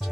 うん。